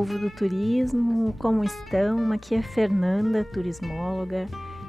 povo do turismo, como estão? Aqui é Fernanda, turismóloga,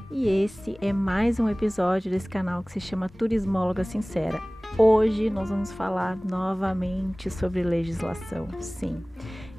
e esse é mais um episódio desse canal que se chama Turismóloga Sincera. Hoje nós vamos falar novamente sobre legislação. Sim,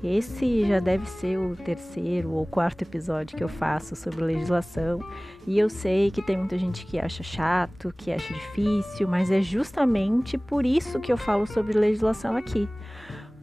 esse já deve ser o terceiro ou quarto episódio que eu faço sobre legislação, e eu sei que tem muita gente que acha chato, que acha difícil, mas é justamente por isso que eu falo sobre legislação aqui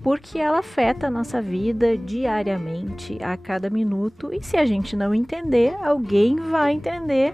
porque ela afeta a nossa vida diariamente, a cada minuto, e se a gente não entender, alguém vai entender.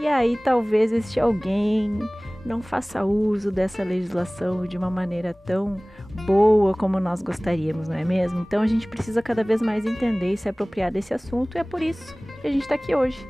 E aí talvez este alguém não faça uso dessa legislação de uma maneira tão boa como nós gostaríamos, não é mesmo? Então a gente precisa cada vez mais entender e se apropriar desse assunto, e é por isso que a gente está aqui hoje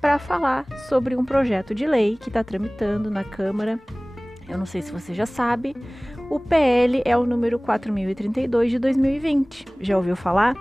para falar sobre um projeto de lei que está tramitando na Câmara. Eu não sei se você já sabe, o PL é o número 4032 de 2020. Já ouviu falar?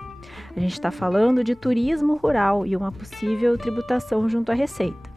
A gente está falando de turismo rural e uma possível tributação junto à Receita.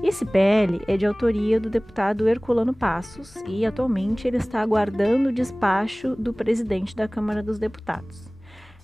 Esse PL é de autoria do deputado Herculano Passos e atualmente ele está aguardando o despacho do presidente da Câmara dos Deputados.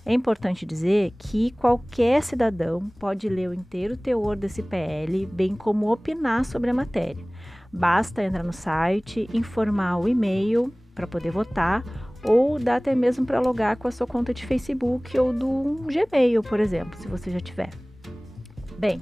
É importante dizer que qualquer cidadão pode ler o inteiro teor desse PL, bem como opinar sobre a matéria. Basta entrar no site, informar o e-mail para poder votar, ou dá até mesmo para logar com a sua conta de Facebook ou do Gmail, por exemplo, se você já tiver. Bem,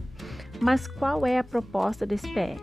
mas qual é a proposta desse PL?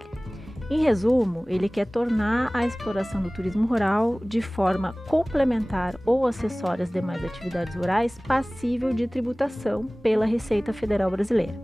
Em resumo, ele quer tornar a exploração do turismo rural de forma complementar ou acessória às demais atividades rurais passível de tributação pela Receita Federal Brasileira.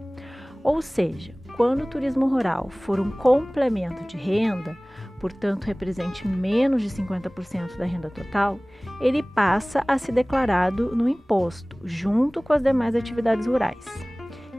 Ou seja, quando o turismo rural for um complemento de renda, portanto represente menos de 50% da renda total, ele passa a ser declarado no imposto, junto com as demais atividades rurais.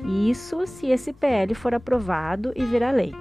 Isso se esse PL for aprovado e virar lei.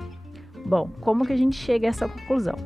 Bom, como que a gente chega a essa conclusão?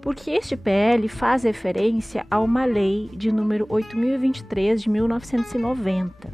Porque este PL faz referência a uma lei de número 8023 de 1990.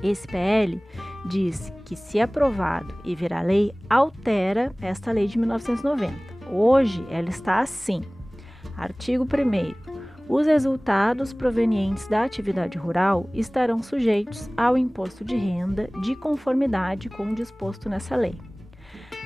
Esse PL diz que, se aprovado e virar lei, altera esta lei de 1990. Hoje ela está assim. Artigo 1. Os resultados provenientes da atividade rural estarão sujeitos ao imposto de renda de conformidade com o disposto nessa lei.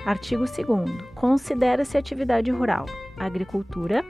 Artigo 2. Considera-se atividade rural agricultura,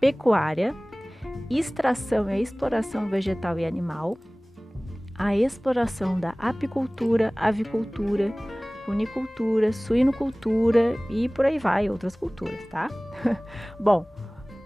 pecuária, extração e exploração vegetal e animal, a exploração da apicultura, avicultura, cunicultura, suinocultura e por aí vai, outras culturas, tá? Bom,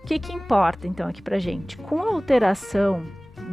o que, que importa então aqui pra gente? Com a alteração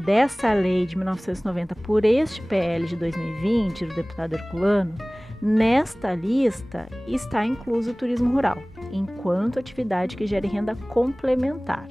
dessa lei de 1990 por este PL de 2020 do deputado Herculano, nesta lista está incluso o turismo rural, enquanto atividade que gere renda complementar.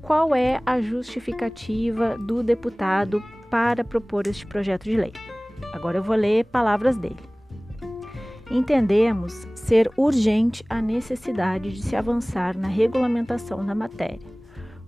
Qual é a justificativa do deputado para propor este projeto de lei? Agora eu vou ler palavras dele. Entendemos ser urgente a necessidade de se avançar na regulamentação da matéria,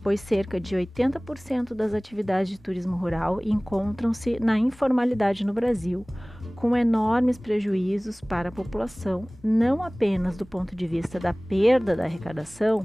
pois cerca de 80% das atividades de turismo rural encontram-se na informalidade no Brasil, com enormes prejuízos para a população, não apenas do ponto de vista da perda da arrecadação,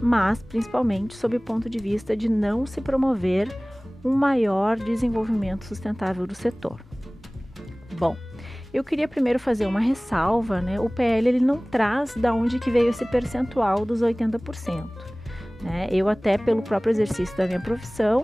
mas principalmente sob o ponto de vista de não se promover um maior desenvolvimento sustentável do setor. Bom, eu queria primeiro fazer uma ressalva, né? O PL ele não traz da onde que veio esse percentual dos 80%. Né? Eu até pelo próprio exercício da minha profissão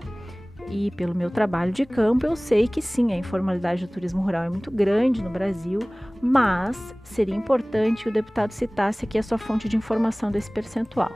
e pelo meu trabalho de campo, eu sei que sim, a informalidade do turismo rural é muito grande no Brasil, mas seria importante que o deputado citasse aqui a sua fonte de informação desse percentual.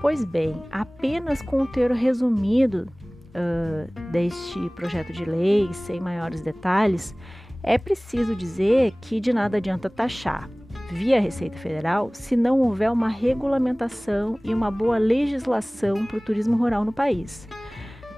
Pois bem, apenas com o teor resumido uh, deste projeto de lei, sem maiores detalhes, é preciso dizer que de nada adianta taxar via Receita Federal se não houver uma regulamentação e uma boa legislação para o turismo rural no país.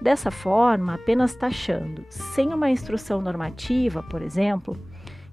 Dessa forma, apenas taxando sem uma instrução normativa, por exemplo,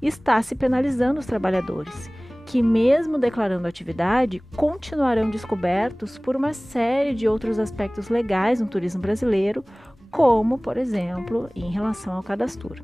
está se penalizando os trabalhadores, que, mesmo declarando atividade, continuarão descobertos por uma série de outros aspectos legais no turismo brasileiro, como, por exemplo, em relação ao cadastro.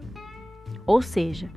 Ou seja,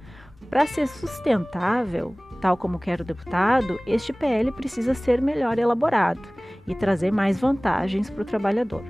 para ser sustentável, tal como quer o deputado, este PL precisa ser melhor elaborado e trazer mais vantagens para o trabalhador.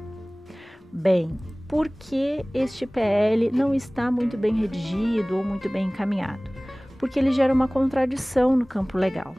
Bem, por que este PL não está muito bem redigido ou muito bem encaminhado? Porque ele gera uma contradição no campo legal,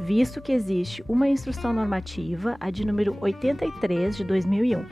visto que existe uma instrução normativa, a de número 83 de 2001.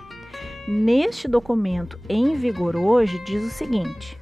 Neste documento em vigor hoje diz o seguinte: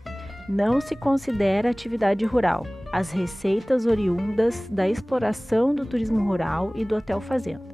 não se considera atividade rural as receitas oriundas da exploração do turismo rural e do hotel fazenda.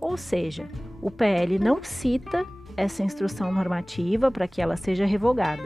Ou seja, o PL não cita essa instrução normativa para que ela seja revogada.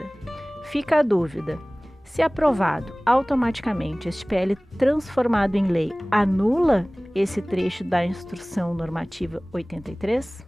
Fica a dúvida: se aprovado, automaticamente este PL transformado em lei anula esse trecho da instrução normativa 83?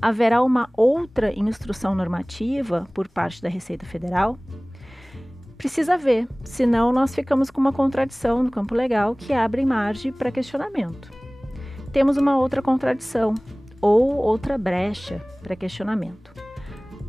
Haverá uma outra instrução normativa por parte da Receita Federal? Precisa ver, senão nós ficamos com uma contradição no campo legal que abre margem para questionamento. Temos uma outra contradição ou outra brecha para questionamento.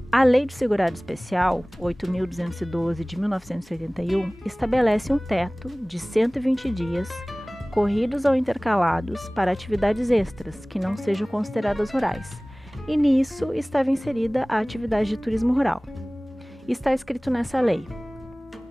A Lei de Segurado Especial 8.212 de 1981 estabelece um teto de 120 dias corridos ou intercalados para atividades extras que não sejam consideradas rurais. E nisso estava inserida a atividade de turismo rural. Está escrito nessa lei: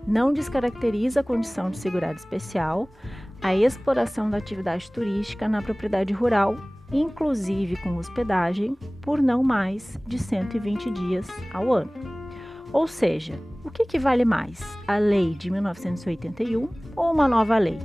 não descaracteriza a condição de segurado especial a exploração da atividade turística na propriedade rural, inclusive com hospedagem, por não mais de 120 dias ao ano. Ou seja, o que, que vale mais, a lei de 1981 ou uma nova lei?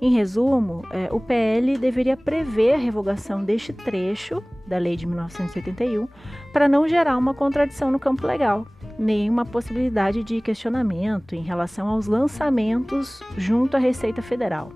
Em resumo, é, o PL deveria prever a revogação deste trecho da lei de 1981 para não gerar uma contradição no campo legal nenhuma possibilidade de questionamento em relação aos lançamentos junto à Receita Federal.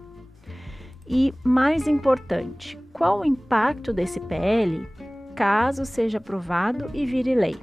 E mais importante, qual o impacto desse PL caso seja aprovado e vire lei,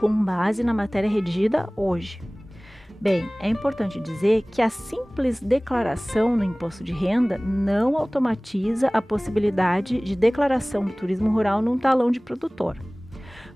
com base na matéria redigida hoje? Bem, é importante dizer que a simples declaração no imposto de renda não automatiza a possibilidade de declaração do turismo rural num talão de produtor,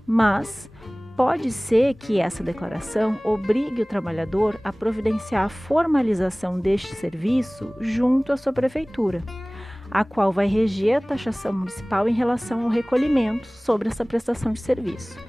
mas Pode ser que essa declaração obrigue o trabalhador a providenciar a formalização deste serviço junto à sua prefeitura, a qual vai reger a taxação municipal em relação ao recolhimento sobre essa prestação de serviço,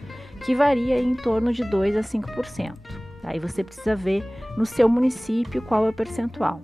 que varia em torno de 2 a 5%. Aí você precisa ver no seu município qual é o percentual.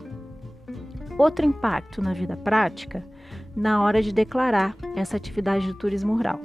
Outro impacto na vida prática na hora de declarar essa atividade de turismo rural.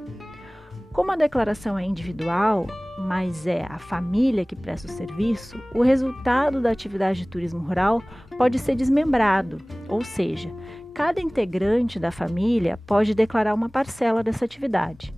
Como a declaração é individual, mas é a família que presta o serviço, o resultado da atividade de turismo rural pode ser desmembrado, ou seja, cada integrante da família pode declarar uma parcela dessa atividade.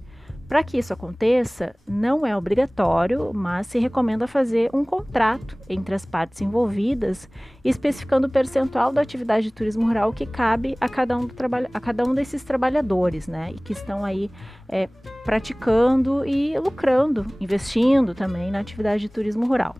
Para que isso aconteça, não é obrigatório, mas se recomenda fazer um contrato entre as partes envolvidas, especificando o percentual da atividade de turismo rural que cabe a cada um, a cada um desses trabalhadores, né? E que estão aí é, praticando e lucrando, investindo também na atividade de turismo rural.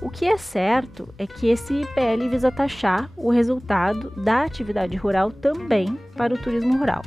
O que é certo é que esse IPL visa taxar o resultado da atividade rural também para o turismo rural.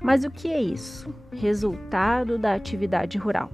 Mas o que é isso? Resultado da atividade rural.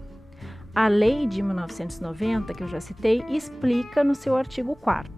A lei de 1990, que eu já citei, explica no seu artigo 4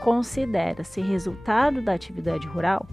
Considera-se resultado da atividade rural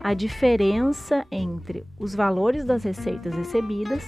a diferença entre os valores das receitas recebidas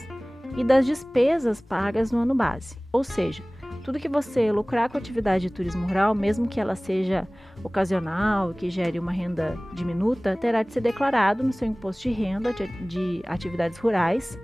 e das despesas pagas no ano base, ou seja, tudo que você lucrar com a atividade de turismo rural, mesmo que ela seja ocasional, que gere uma renda diminuta, terá de ser declarado no seu imposto de renda de, de atividades rurais,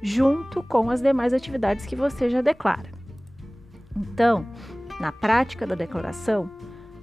junto com as demais atividades que você já declara. Então, na prática da declaração,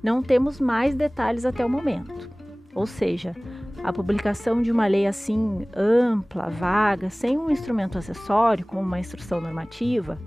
não temos mais detalhes até o momento. Ou seja, a publicação de uma lei assim ampla, vaga, sem um instrumento acessório, como uma instrução normativa,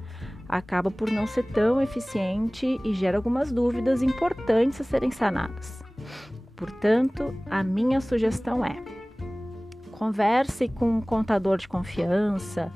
acaba por não ser tão eficiente e gera algumas dúvidas importantes a serem sanadas. Portanto, a minha sugestão é: converse com um contador de confiança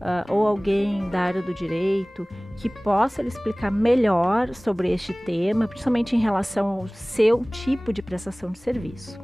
uh, ou alguém da área do direito que possa lhe explicar melhor sobre este tema, principalmente em relação ao seu tipo de prestação de serviço.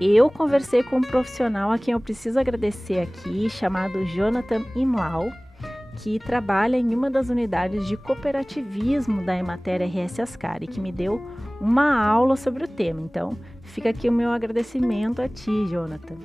Eu conversei com um profissional a quem eu preciso agradecer aqui, chamado Jonathan Imlau, que trabalha em uma das unidades de cooperativismo da Emater RS Ascari, que me deu uma aula sobre o tema. Então, fica aqui o meu agradecimento a ti, Jonathan.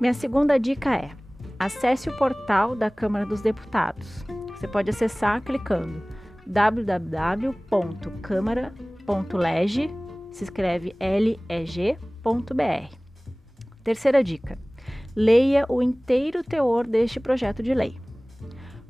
Minha segunda dica é: acesse o portal da Câmara dos Deputados. Você pode acessar clicando www.câmara.leg, se escreve L-E-G.br. Terceira dica: leia o inteiro teor deste projeto de lei.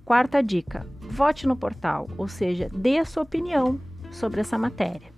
Quarta dica: vote no portal, ou seja, dê a sua opinião sobre essa matéria.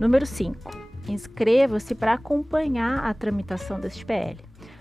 Número 5. Inscreva-se para acompanhar a tramitação deste PL.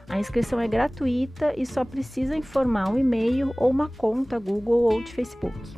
A inscrição é gratuita e só precisa informar um e-mail ou uma conta Google ou de Facebook.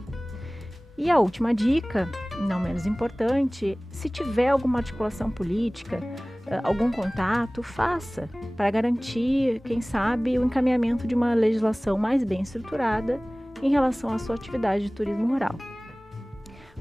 E a última dica, não menos importante, se tiver alguma articulação política, eh, algum contato, faça para garantir, quem sabe, o encaminhamento de uma legislação mais bem estruturada em relação à sua atividade de turismo rural.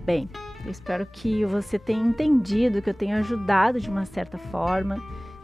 Bem, eu espero que você tenha entendido, que eu tenha ajudado de uma certa forma.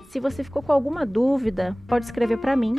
Se você ficou com alguma dúvida, pode escrever para mim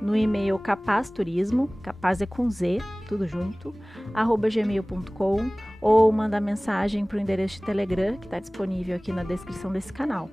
no e-mail capazturismo, capaz é com Z, tudo junto, arroba gmail.com ou mandar mensagem para o endereço de Telegram que está disponível aqui na descrição desse canal.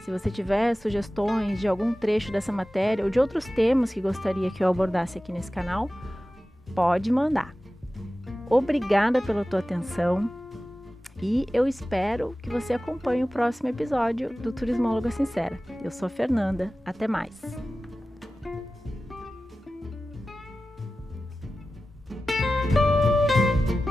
Se você tiver sugestões de algum trecho dessa matéria ou de outros temas que gostaria que eu abordasse aqui nesse canal, pode mandar. Obrigada pela tua atenção e eu espero que você acompanhe o próximo episódio do Turismóloga Sincera. Eu sou a Fernanda, até mais!